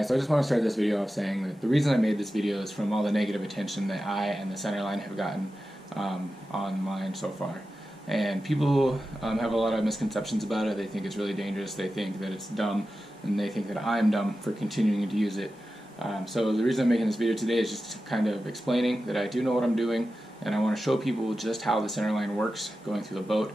So I just want to start this video off saying that the reason I made this video is from all the negative attention that I and the Centerline have gotten um, online so far. And people um, have a lot of misconceptions about it. They think it's really dangerous, they think that it's dumb, and they think that I'm dumb for continuing to use it. Um, so the reason I'm making this video today is just kind of explaining that I do know what I'm doing, and I want to show people just how the Centerline works going through the boat,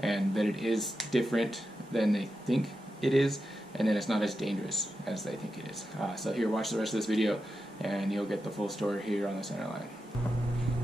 and that it is different than they think it is, and then it's not as dangerous as they think it is. Uh, so here, watch the rest of this video, and you'll get the full story here on the Centerline.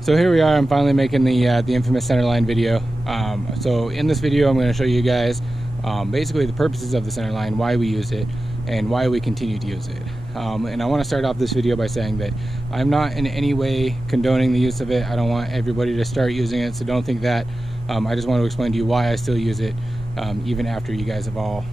So here we are, I'm finally making the, uh, the infamous Centerline video. Um, so in this video I'm going to show you guys um, basically the purposes of the Centerline, why we use it, and why we continue to use it. Um, and I want to start off this video by saying that I'm not in any way condoning the use of it. I don't want everybody to start using it, so don't think that. Um, I just want to explain to you why I still use it, um, even after you guys have all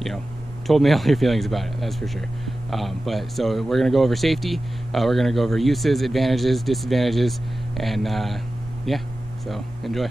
you know, told me all your feelings about it, that's for sure. Um, but so we're going to go over safety, uh, we're going to go over uses, advantages, disadvantages, and uh, yeah, so enjoy.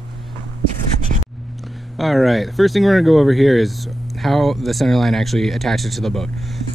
All right, the first thing we're going to go over here is how the center line actually attaches to the boat.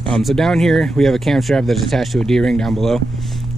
Um, so down here we have a cam strap that's attached to a D-ring down below.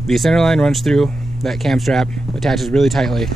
The center line runs through that cam strap, attaches really tightly,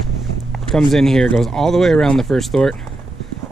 comes in here, goes all the way around the first thwart,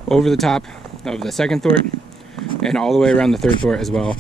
over the top of the second thwart, and all the way around the third thwart as well,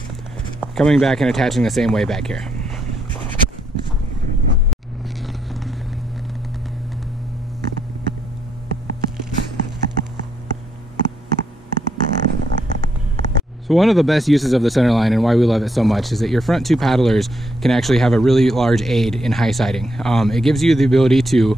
coming back and attaching the same way back here. So one of the best uses of the center line and why we love it so much is that your front two paddlers can actually have a really large aid in high siding. Um, it gives you the ability to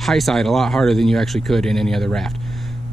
high side a lot harder than you actually could in any other raft.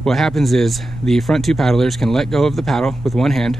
What happens is the front two paddlers can let go of the paddle with one hand,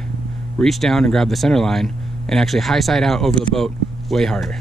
reach down and grab the center line, and actually high side out over the boat way harder.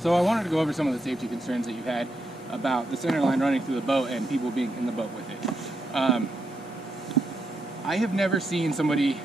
So I wanted to go over some of the safety concerns that you had about the center line running through the boat and people being in the boat with it. Um, I have never seen somebody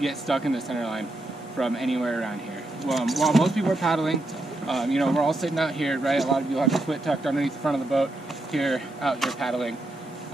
get stuck in the center line from anywhere around here. Well, um, while most people are paddling, um, you know, we're all sitting out here, right? A lot of you have your foot tucked underneath the front of the boat here, out here paddling.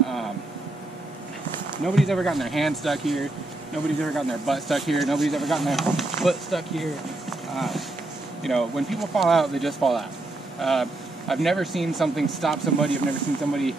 Um, nobody's ever gotten their hand stuck here. Nobody's ever gotten their butt stuck here. Nobody's ever gotten their foot stuck here. Uh, you know, when people fall out, they just fall out. Uh, I've never seen something stop somebody. I've never seen somebody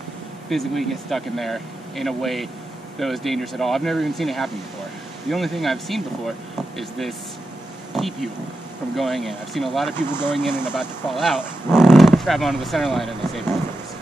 physically get stuck in there in a way that was dangerous at all. I've never even seen it happen before. The only thing I've seen before is this keep you from going in. I've seen a lot of people going in and about to fall out, grab onto the center line and they save themselves.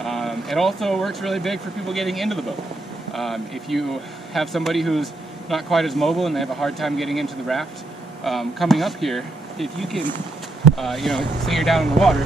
Um, it also works really big for people getting into the boat. Um, if you have somebody who's not quite as mobile and they have a hard time getting into the raft, um, coming up here, if you can, uh, you know, say you're down in the water,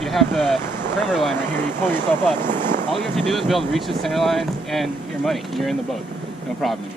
you have the perimeter line right here, you pull yourself up. All you have to do is be able to reach the center line and your money. You're in the boat. No problem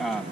um,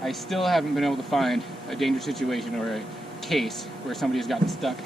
I still haven't been able to find a dangerous situation or a case where somebody has gotten stuck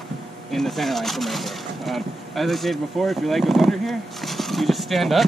in the center line from right there. Um, as I said before, if your leg goes under here, you just stand up,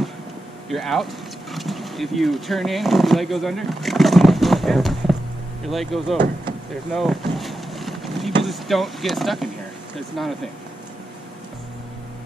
you're out. If you turn in, your leg goes under, leg goes over. There's no, people just don't get stuck in here. It's not a thing.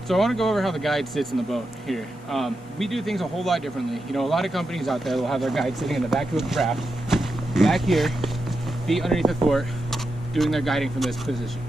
So I want to go over how the guide sits in the boat here. Um, we do things a whole lot differently. You know, a lot of companies out there will have their guide sitting in the back of the craft, back here, feet underneath the thwart, doing their guiding from this position.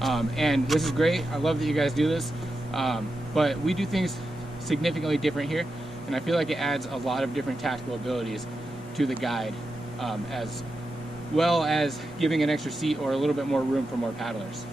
Um, and this is great. I love that you guys do this. Um, but we do things significantly different here, and I feel like it adds a lot of different tactical abilities to the guide, um, as well as giving an extra seat or a little bit more room for more paddlers.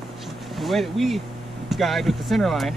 The way that we guide with the center line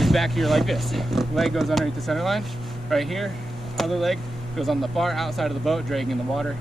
is back here like this. Leg goes underneath the center line, right here. Other leg goes on the far outside of the boat, dragging in the water.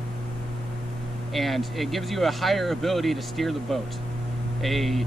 And it gives you a higher ability to steer the boat. A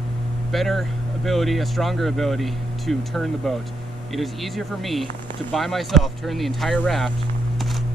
better ability, a stronger ability to turn the boat. It is easier for me to by myself turn the entire raft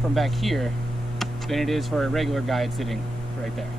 from back here than it is for a regular guide sitting right there.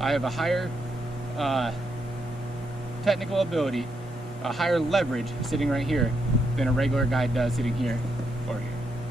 I have a higher uh, technical ability, a higher leverage sitting right here than a regular guide does sitting here or here.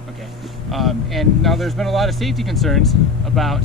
Okay. Um, and now there's been a lot of safety concerns about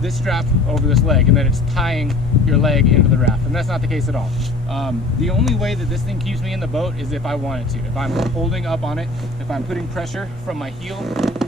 this strap over this leg and that it's tying your leg into the raft. And that's not the case at all. Um, the only way that this thing keeps me in the boat is if I wanted to. If I'm holding up on it, if I'm putting pressure from my heel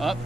up,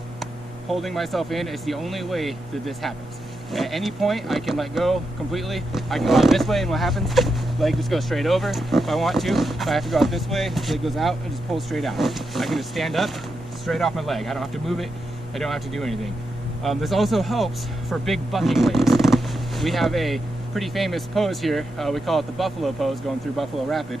holding myself in, it's the only way that this happens. At any point, I can let go completely. I can go out this way, and what happens? Leg just goes straight over if I want to. If I have to go out this way, leg goes out and just pulls straight out. I can just stand up straight off my leg. I don't have to move it. I don't have to do anything. Um, this also helps for big bucking waves. We have a pretty famous pose here. Uh, we call it the buffalo pose going through Buffalo Rapid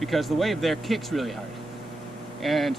because the wave there kicks really hard. And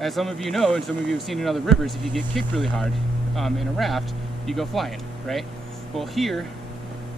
as some of you know, and some of you have seen in other rivers, if you get kicked really hard um, in a raft, you go flying, right? Well here,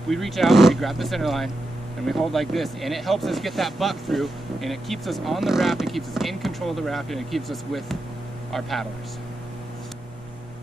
we reach out, we grab the center line, and we hold like this, and it helps us get that buck through, and it keeps us on the raft, it keeps us in control of the raft, and it keeps us with our paddlers.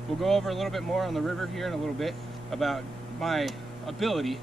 We'll go over a little bit more on the river here in a little bit about my ability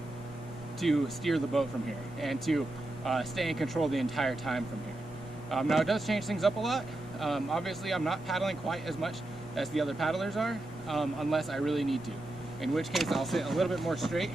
to steer the boat from here and to uh, stay in control the entire time from here. Um, now it does change things up a lot. Um, obviously I'm not paddling quite as much as the other paddlers are um, unless I really need to. In which case I'll sit a little bit more straight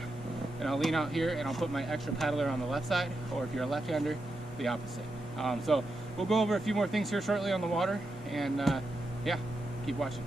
and I'll lean out here and I'll put my extra paddler on the left side or if you're a left-hander the opposite. Um, so we'll go over a few more things here shortly on the water and uh, yeah keep watching.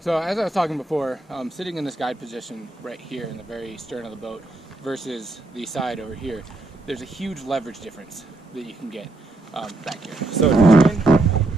So as I was talking before um, sitting in this guide position right here in the very stern of the boat versus the side over here there's a huge leverage difference that you can get um, back here so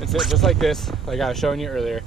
sit just like this like I was showing you earlier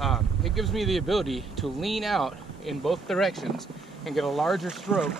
um, it gives me the ability to lean out in both directions and get a larger stroke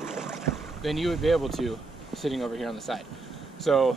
than you would be able to sitting over here on the side. So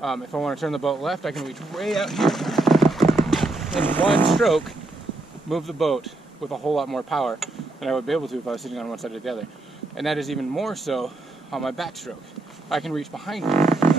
um, if I want to turn the boat left, I can reach way out here in one stroke, move the boat with a whole lot more power than I would be able to if I was sitting on one side or the other. And that is even more so on my backstroke. I can reach behind me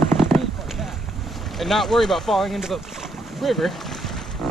and not worry about falling into the river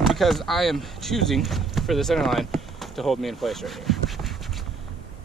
because I am choosing for the center line to hold me in place right here.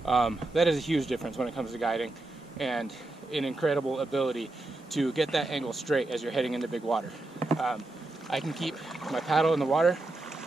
Um, that is a huge difference when it comes to guiding and an incredible ability to get that angle straight as you're heading into big water. Um, I can keep my paddle in the water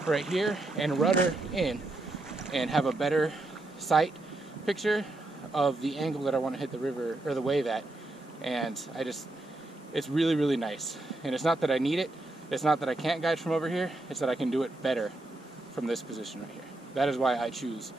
right here and rudder in and have a better sight picture of the angle that I want to hit the river or the wave at. And I just, it's really, really nice. And it's not that I need it, it's not that I can't guide from over here, it's that I can do it better from this position right here. That is why I choose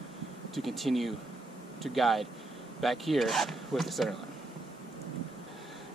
to continue to guide back here with the center line.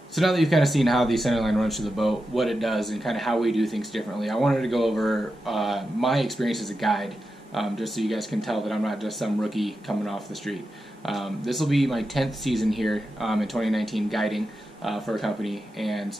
So now that you've kind of seen how the center line runs through the boat, what it does, and kind of how we do things differently, I wanted to go over uh, my experience as a guide, um, just so you guys can tell that I'm not just some rookie coming off the street. Um, this will be my 10th season here um, in 2019 guiding uh, for a company, and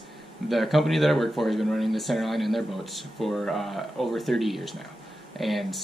the company that I work for has been running the centerline in their boats for uh, over 30 years now, and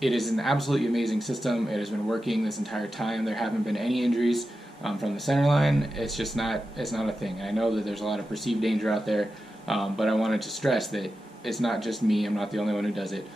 it is an absolutely amazing system. It has been working this entire time. There haven't been any injuries um, from the centerline. It's just not it's not a thing. I know that there's a lot of perceived danger out there, um, but I wanted to stress that it's not just me. I'm not the only one who does it.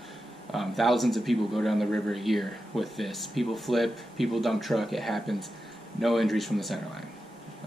Um, thousands of people go down the river a year with this. People flip, people dump truck. It happens. No injuries from the centerline.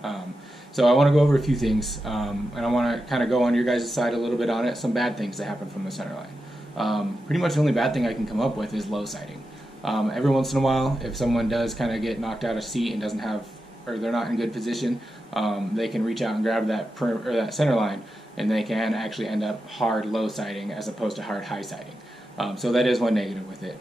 Um, so I want to go over a few things, um, and I want to kind of go on your guys' side a little bit on it. Some bad things that happen from the center line. Um, pretty much the only bad thing I can come up with is low siding. Um, every once in a while, if someone does kind of get knocked out of seat and doesn't have, or they're not in good position, um, they can reach out and grab that per, or that center line, and they can actually end up hard low siding as opposed to hard high siding. Um, so that is one negative with it.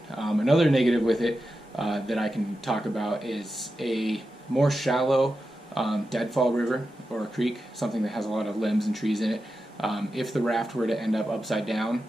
Another negative with it uh, that I can talk about is a more shallow um, deadfall river or a creek, something that has a lot of limbs and trees in it. Um, if the raft were to end up upside down,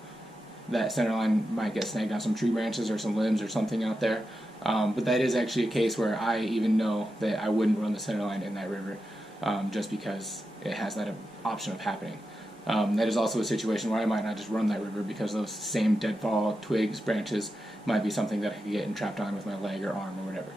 that center line might get snagged on some tree branches or some limbs or something out there. Um, but that is actually a case where I even know that I wouldn't run the center line in that river um, just because it has that option of happening. Um, that is also a situation where I might not just run that river because those same deadfall twigs, branches might be something that I could get entrapped on with my leg or arm or whatever.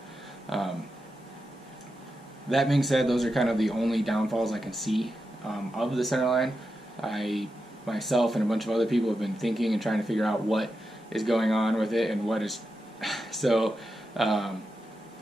That being said, those are kind of the only downfalls I can see um, of the Centerline. I myself and a bunch of other people have been thinking and trying to figure out what is going on with it and what is so um,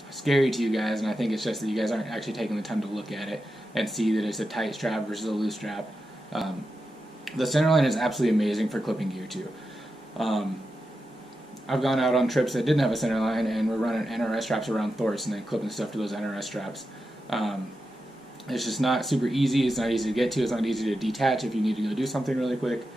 scary to you guys. And I think it's just that you guys aren't actually taking the time to look at it and see that it's a tight strap versus a loose strap. Um, the Centerline is absolutely amazing for clipping gear too. Um, I've gone out on trips that didn't have a Centerline and we're running NRS straps around thwarts and then clipping stuff to those NRS straps. Um, it's just not super easy. It's not easy to get to. It's not easy to detach if you need to go do something really quick.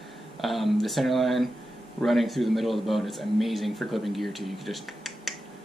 Um, the Centerline running through the middle of the boat is amazing for clipping gear too. You can just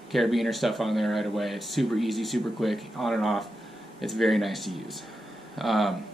carabiner stuff on there right away. It's super easy, super quick, on and off. It's very nice to use. Um,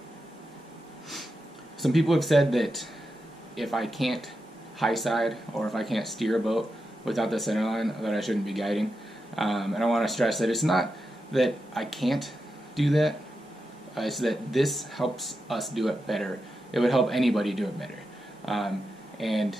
some people have said that if I can't high side or if I can't steer a boat without the Centerline, that I shouldn't be guiding. Um, and I want to stress that it's not that I can't do that, uh, that this helps us do it better. It would help anybody do it better. Um, and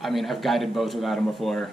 I mean, I've guided boats without them before.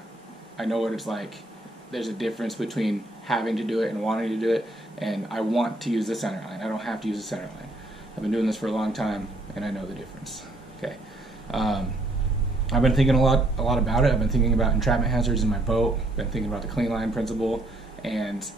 I know what it's like. There's a difference between having to do it and wanting to do it, and I want to use the Centerline. I don't have to use the Centerline. I've been doing this for a long time, and I know the difference. Okay. Um, I've been thinking a lot, a lot about it. I've been thinking about entrapment hazards in my boat. Been thinking about the clean line principle, and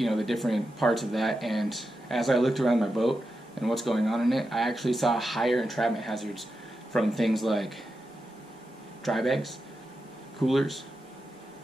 you know the different parts of that. And as I looked around my boat and what's going on in it, I actually saw higher entrapment hazards from things like dry bags, coolers,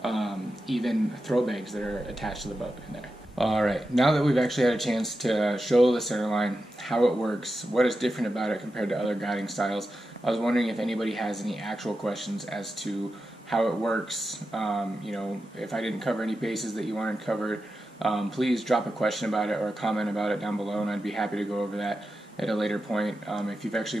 um, even throw bags that are attached to the boat in there. All right, now that we've actually had a chance to show the Centerline, how it works, what is different about it compared to other guiding styles, I was wondering if anybody has any actual questions as to how it works. Um, you know, if I didn't cover any bases that you wanted covered, um, please drop a question about it or a comment about it down below, and I'd be happy to go over that at a later point. Um, if you've actually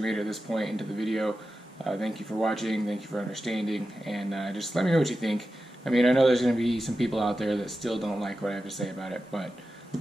made it this point into the video, uh, thank you for watching, thank you for understanding, and uh, just let me know what you think. I mean, I know there's going to be some people out there that still don't like what I have to say about it, but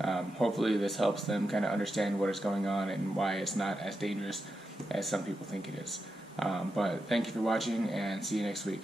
um, hopefully this helps them kind of understand what is going on and why it's not as dangerous as some people think it is. Um, but thank you for watching, and see you next week.